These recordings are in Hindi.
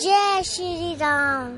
जय श्री राम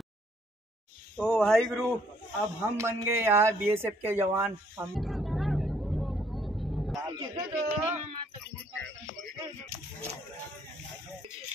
तो भाई गुरु, अब हम बन गए यहाँ बीएसएफ के जवान। हम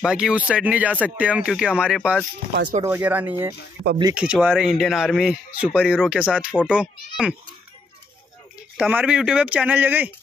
बाकी उस साइड नहीं जा सकते हम क्योंकि हमारे पास पासपोर्ट वगैरह नहीं है। पब्लिक खिंचवा रहे इंडियन आर्मी सुपर हीरो के साथ फ़ोटो हम तुम्हारे भी यूट्यूब चैनल जगह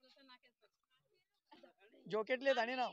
జోకెట్లేదు అని నా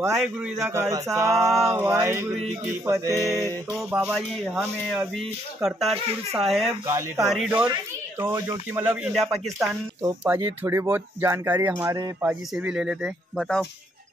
वाहगुरु जी का खालसा वाहगुरु जी की फतेह। तो बाबा जी हम हैं अभी करतारपुर साहेब कॉरिडोर तो जो कि मतलब इंडिया पाकिस्तान। तो पाजी थोड़ी बहुत जानकारी हमारे पाजी से भी ले लेते बताओ।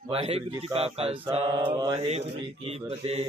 वाहे गुरु जी का खालसा वाहेगुरु जी की फतेह।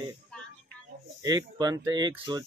एक पंथ एक सोच।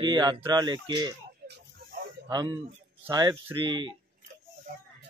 की यात्रा लेके हम साहेब श्री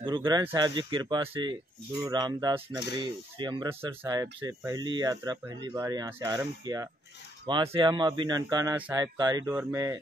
गुरु ग्रंथ साहिब जी की कृपा से गुरु रामदास नगरी श्री अमृतसर साहिब से पहली यात्रा पहली बार यहाँ से आरंभ किया। वहाँ से हम अभी ननकाना साहिब कॉरिडोर में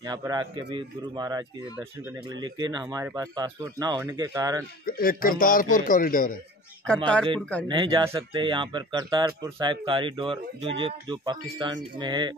यहाँ पर आके अभी गुरु महाराज के दर्शन करने के लिए लेकिन हमारे पास पासपोर्ट ना होने के कारण एक करतारपुर कॉरिडोर है। करतारपुर नहीं जा सकते यहाँ पर। करतारपुर साहिब कॉरिडोर जो जो जो पाकिस्तान में है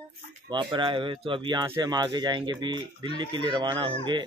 वहाँ पर आए हुए तो अभी यहाँ से हम आगे जाएँगे अभी दिल्ली के लिए रवाना होंगे।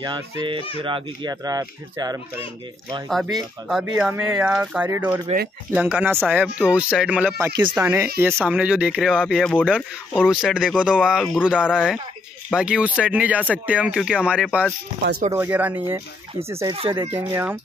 यहाँ से फिर आगे की यात्रा फिर से आरंभ करेंगे। अभी। अभी हमें यहाँ कॉरिडोर पे लंकाना साहेब तो उस साइड मतलब पाकिस्तान है ये सामने जो देख रहे हो आप ये बॉर्डर और उस साइड देखो तो वहाँ गुरुद्वारा है। बाकी उस साइड नहीं जा सकते हम क्योंकि हमारे पास पासपोर्ट वगैरह नहीं है। इसी साइड से देखेंगे हम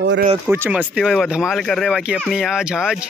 और कुछ मस्ती हुए धमाल कर रहे बाकी अपनी यहाँ जहाज़।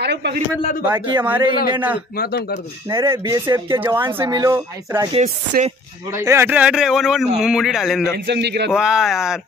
बाकी हमारे इंडियन नहीं रे बीएसएफ के जवान से मिलो राकेश से। ए हट रहे हट रहे वन वन मुंडी डालेंगे वाह यार।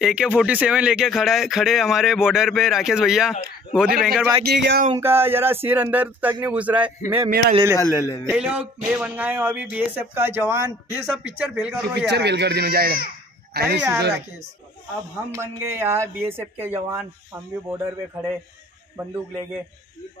ए के फोर्टी सेवन लेके खड़ा है खड़े हमारे बॉर्डर पे राकेश भैया। बहुत ही भयंकर बाकी क्या उनका जरा सिर अंदर तक नहीं घुस रहा है। मैं मेरा ले ले। ले ले ये लोग ये बन गए अभी बीएसएफ का जवान। ये सब पिक्चर फेल कर पिक्चर फेल कर देना जाएगा यार राकेश। अब हम बन गए यार बीएसएफ के जवान। हम भी बॉर्डर पे खड़े। बंदूक लेके।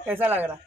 कैसा लग रहा?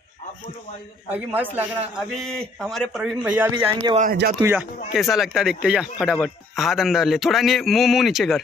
अभी मस्त लग रहा। अभी हमारे प्रवीण भैया भी जाएँगे वहाँ। जा तू जा। कैसा लगता है? देखते जा, फटाफट। हाथ अंदर ले। थोड़ा नहीं मुँह मुँह नीचे कर।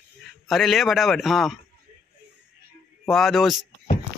अरे ले फटाफट। हाँ। वाह दोस्त।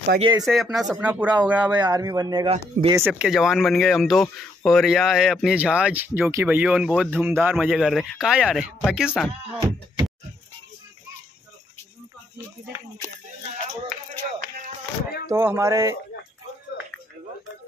बाकी ऐसे ही अपना सपना पूरा हो गया भाई आर्मी बनने का। बीएसएफ के जवान बन गए हम तो। और यह है अपनी जहाज़, जो कि भैया उन बहुत धूमधार मज़े कर रहे कहाँ जा रहे पाकिस्तान? तो हमारे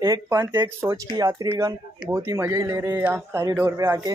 एक पंथ एक सोच की यात्रीगण बहुत ही मज़े ही ले रहे हैं यहाँ कॉरिडोर पे आके।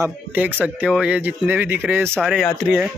आप देख सकते हो ये जितने भी दिख रहे हैं सारे यात्री हैं।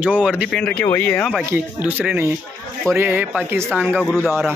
जो वर्दी पहन रखे वही है हाँ बाकी दूसरे नहीं है। और ये है पाकिस्तान का गुरुद्वारा।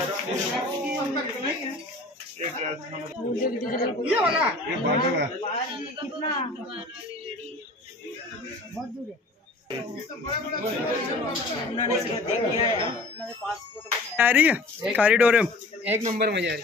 आ रही है? कॉरिडोर में एक नंबर मज़ा आ रही।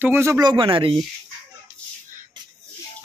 तू कौन सा ब्लॉग बना रही है?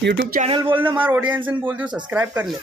यूट्यूब चैनल बोल दे हमारे ऑडियंस ने बोल दो सब्सक्राइब कर ले।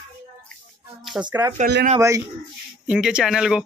सब्सक्राइब कर लेना भाई इनके चैनल को।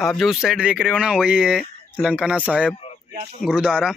आप जो उस साइड देख रहे हो ना वही है लंकाना साहेब गुरुद्वारा।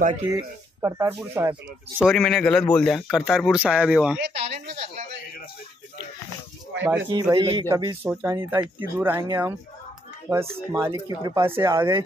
बाकी करतारपुर साहेब। सॉरी मैंने गलत बोल दिया। करतारपुर साहेब है वहाँ। बाकी भाई कभी सोचा नहीं था इतनी दूर आएँगे हम। बस मालिक की कृपा से आ गए।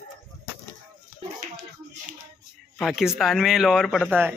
पाकिस्तान में लाहौर पड़ता है।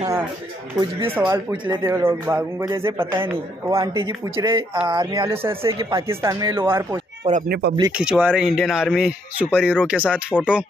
हाँ कुछ भी सवाल पूछ लेते हो लोग। बाग उनको जैसे पता ही नहीं। वो आंटी जी पूछ रहे आर्मी वाले सर से कि पाकिस्तान में लोहार पहुँच और अपनी पब्लिक खिंचवा रहे इंडियन आर्मी सुपर हीरो के साथ फ़ोटो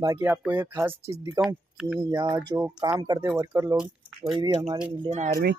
बाकी आपको एक खास चीज़ दिखाऊँ कि यहाँ जो काम करते वर्कर लोग वही भी हमारे इंडियन आर्मी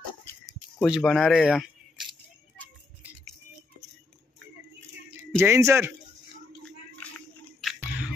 कुछ बना रहे हैं जय हिंद सर।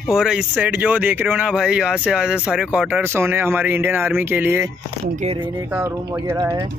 और इस साइड जो देख रहे हो ना भाई, यहाँ से आधे सारे क्वार्टर्स होने हमारे इंडियन आर्मी के लिए, उनके रहने का रूम वगैरह है।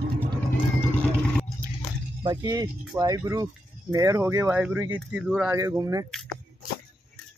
बाकी वाहिगुरु मेयर हो गए, वाहिगुरु की इतनी दूर आ गए घूमने।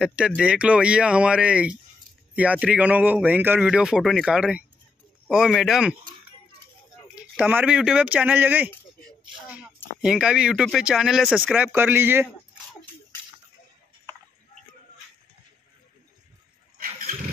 इतने देख लो भैया हमारे यात्रीगणों को, भयंकर वीडियो फ़ोटो निकाल रहे ओ मैडम तुम्हारे भी यूट्यूब चैनल जगह इनका भी यूट्यूब पे चैनल है सब्सक्राइब कर लीजिए।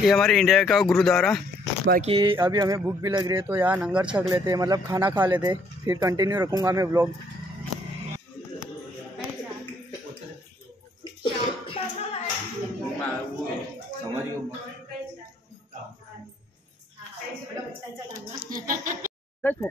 ये हमारे इंडिया का गुरुद्वारा। बाकी अभी हमें भूख भी लग रही है तो यहाँ नंगर छक लेते हैं मतलब खाना खा लेते फिर कंटिन्यू रखूँगा मैं ब्लॉग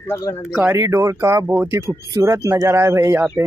कॉरिडोर का बहुत ही खूबसूरत नज़ारा है भाई यहाँ पे।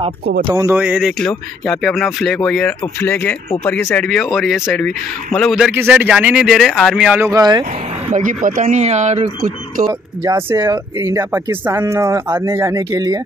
आपको बताऊँ दो ये देख लो, यहाँ पे अपना फ्लैग वगैरह, फ्लैग है, ऊपर की साइड भी है और ये साइड भी। मतलब उधर की साइड जाने नहीं दे रहे, आर्मी वालों का है। बाकी पता नहीं यार, कुछ तो जहाँ से इंडिया, पाकिस्तान, आने जाने के लिए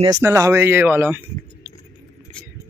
नेशनल हाईवे ये वाला।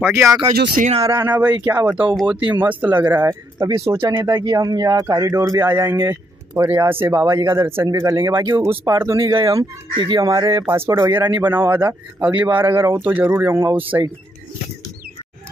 बाकी यहाँ का जो सीन आ रहा है ना भाई, क्या बताओ बहुत ही मस्त लग रहा है। कभी सोचा नहीं था कि हम यहाँ कॉरिडोर भी आ जाएँगे। और यहाँ से बाबा जी का दर्शन भी कर लेंगे। बाकी उस पार तो नहीं गए हम क्योंकि हमारे पासपोर्ट वगैरह नहीं बना हुआ था। अगली बार अगर आऊँ तो ज़रूर जाऊँगा उस साइड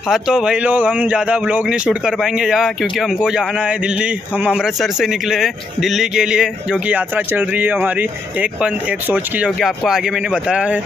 हाँ तो भाई लोग हम ज़्यादा ब्लॉग नहीं शूट कर पाएँगे यहाँ क्योंकि हमको जाना है दिल्ली। हम अमृतसर से निकले हैं दिल्ली के लिए जो कि यात्रा चल रही है हमारी। एक पंथ एक सोच की जो कि आपको आगे मैंने बताया है।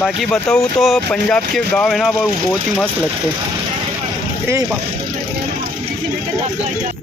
बाकी बताऊँ तो पंजाब के गाँव है ना वो बहुत ही मस्त लगते हैं।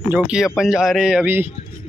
जो कि अपन जा रहे हैं अभी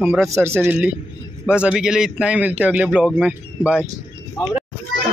अमृतसर से दिल्ली। बस अभी के लिए इतना ही मिलते हैं अगले ब्लॉग में। बाय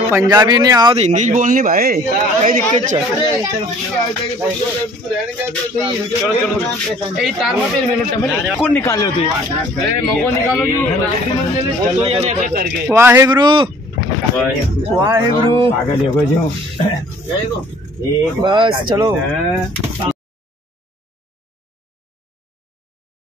पंजाबी नहीं आओ तो हिंदी बोलनी भाई। क्या दिक्कत कौन निकाले तू? वाहेगुरु। वाहेगुरु। बस चलो।